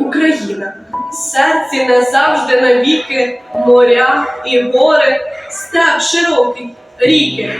Україна. Серці назавжди навіки моря і гори, степ широкий, ріки.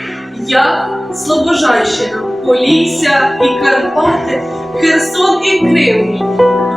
Я Слобожанщина, Полісся і Карпати, Херсон і Крим.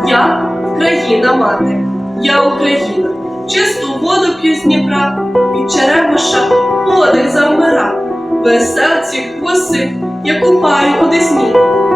Я країна мати, я Україна, чисту воду п'ю з Дніпра, від черемоша подих завмира, веселці коси, я купаю у десні,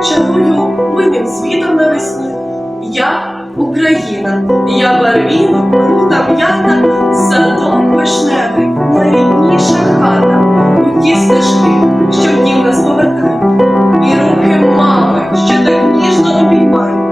чарую милим світом навесні. Я Україна, я барвінок, рута м'ята, садок вишневий, найрідніша хата, у ті стежки, що дім нас повертають, і руки мами, що так ніжно обіймають.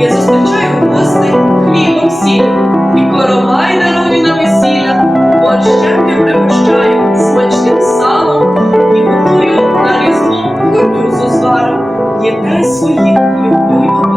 Я зустрічаю гостей хлібом сіллю, і коровай дарую на весілля, борщем пригощаю смачним салом. І готую на різдво кутюзу з варом. Дітей своїх люблю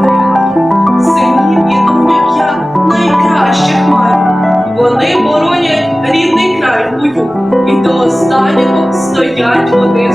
до стоять вони.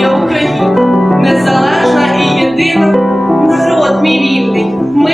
Я Україна, незалежна і єдина, народ мій вільний, ми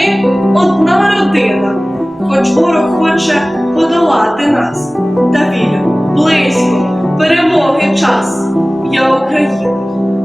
одна родина. Хоч ворог хоче подолати нас, та вірю, близько, перемоги час. Я Україна,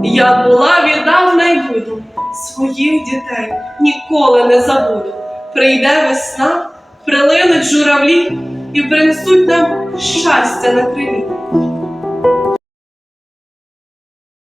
я була віддавна й буду, своїх дітей ніколи не забуду. Прийде весна, прилинуть журавлі і принесуть нам щастя на крилі.